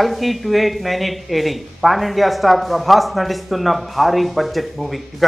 కల్కి two eight nine eight AD pan India star Prabhas నటిస్తున్న భారీ బడ్జెట్ మూవీ. ఇక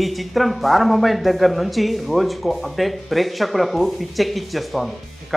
ఈ చిత్రం ప్రారంభమైన దగ్గర నుంచి రోజుకో అప్డేట్ ప్రేక్షకులకు పిచ్చెక్కిచ్చేస్తోంది. ఇక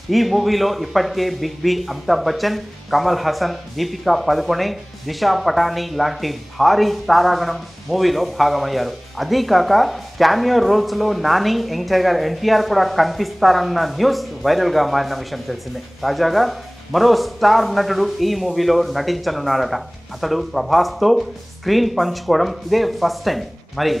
ఈ మూవీలో ఇప్పటికే బిగ్ బి అమితాబ్ బచ్చన్ కమల్ హాసన్ దీపికా పదుకొనే దిశా పటానీ లాంటి భారీ తారాగణం మూవీలో భాగమయ్యారు. అదీ కాక క్యామియో రోల్స్లో నాని యంగ్ టైగర్ ఎన్టీఆర్ కూడా కనిపిస్తారన్న న్యూస్ వైరల్గా మారిన విషయం తెలిసిందే. తాజాగా మరో స్టార్ నటుడు ఈ మూవీలో నటించనున్నాడట. అతడు ప్రభాస్తో స్క్రీన్ పంచుకోవడం ఇదే ఫస్ట్ టైం. మరి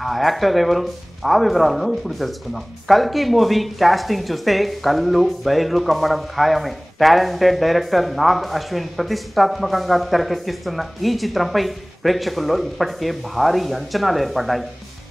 ఆ యాక్టర్ ఎవరు? ఆ వివరాలను ఇప్పుడు తెలుసుకుందాం. కల్కి మూవీ కాస్టింగ్ చూస్తే కళ్ళు బైర్లు కమ్మడం ఖాయమే. టాలెంటెడ్ డైరెక్టర్ నాగ్ అశ్విన్ ప్రతిష్టాత్మకంగా తెరకెక్కిస్తున్న ఈ చిత్రంపై ప్రేక్షకుల్లో ఇప్పటికే భారీ అంచనాలు ఏర్పడ్డాయి.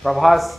ప్రభాస్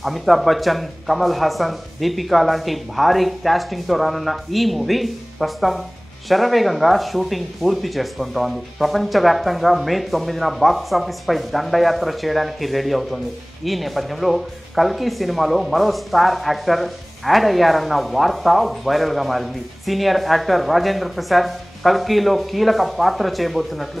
అమితాబ్ బచ్చన్ కమల్ హాసన్ దీపికా లాంటి భారీ క్యాస్టింగ్తో రానున్న ఈ మూవీ ప్రస్తుతం శరవేగంగా షూటింగ్ పూర్తి చేసుకుంటోంది. ప్రపంచవ్యాప్తంగా మే తొమ్మిదిన బాక్స్ ఆఫీస్పై దండయాత్ర చేయడానికి రెడీ అవుతుంది. ఈ నేపథ్యంలో కల్కి సినిమాలో మరో స్టార్ యాక్టర్ యాడ్ అయ్యారన్న వార్త వైరల్గా మారింది. సీనియర్ యాక్టర్ రాజేంద్ర ప్రసాద్ కల్కీలో కీలక పాత్ర చేయబోతున్నట్లు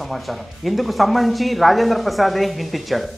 సమాచారం. ఇందుకు సంబంధించి రాజేంద్ర ప్రసాదే హింట్ ఇచ్చాడు.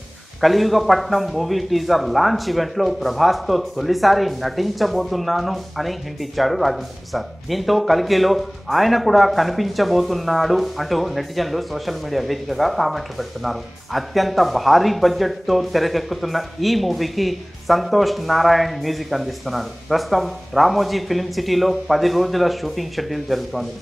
కలియుగ పట్నం మూవీ టీజర్ లాంచ్ ఈవెంట్లో ప్రభాస్తో తొలిసారి నటించబోతున్నాను అని హింట్ ఇచ్చాడు రాజేంద్ర ప్రసాద్ దీంతో కలికిలో ఆయన కూడా కనిపించబోతున్నాడు అంటూ నెటిజన్లు సోషల్ మీడియా వేదికగా కామెంట్లు పెడుతున్నారు. అత్యంత భారీ బడ్జెట్తో తెరకెక్కుతున్న ఈ మూవీకి సంతోష్ నారాయణ్ మ్యూజిక్ అందిస్తున్నారు ప్రస్తుతం రామోజీ ఫిలిం సిటీలో పది రోజుల షూటింగ్ షెడ్యూల్ జరుగుతోంది.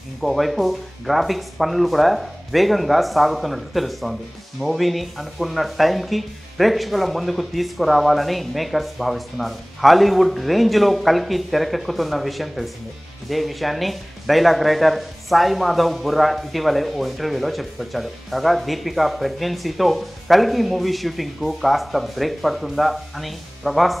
ఇంకోవైపు గ్రాఫిక్స్ పనులు కూడా వేగంగా సాగుతున్నట్లు తెలుస్తోంది. మూవీని అనుకున్న టైంకి ప్రేక్షకుల ముందుకు తీసుకురావాలని మేకర్స్ భావిస్తున్నారు. హాలీవుడ్ రేంజ్లో కల్కి తెరకెక్కుతున్న విషయం తెలిసిందే. ఇదే విషయాన్ని డైలాగ్ రైటర్ సాయి మాధవ్ బుర్రా ఇటీవలే ఓ ఇంటర్వ్యూలో చెప్పుకొచ్చాడు. కాగా దీపిక ప్రెగ్నెన్సీతో కల్కి మూవీ షూటింగ్కు కాస్త బ్రేక్ పడుతుందా అని ప్రభాస్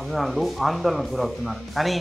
అభిమానులు ఆందోళనకు గురవుతున్నారు. కానీ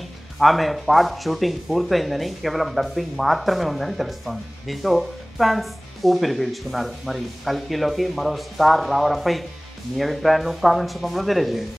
ఆమె పార్ట్ షూటింగ్ పూర్తయిందని కేవలం డబ్బింగ్ మాత్రమే ఉందని తెలుస్తోంది. దీంతో ఫ్యాన్స్ ఊపిరి పీల్చుకున్నారు. మరి కల్కిలోకి మరో స్టార్ రావడంపై మీ అభిప్రాయాలను కామెంట్స్ రూపంలో తెలియజేయండి.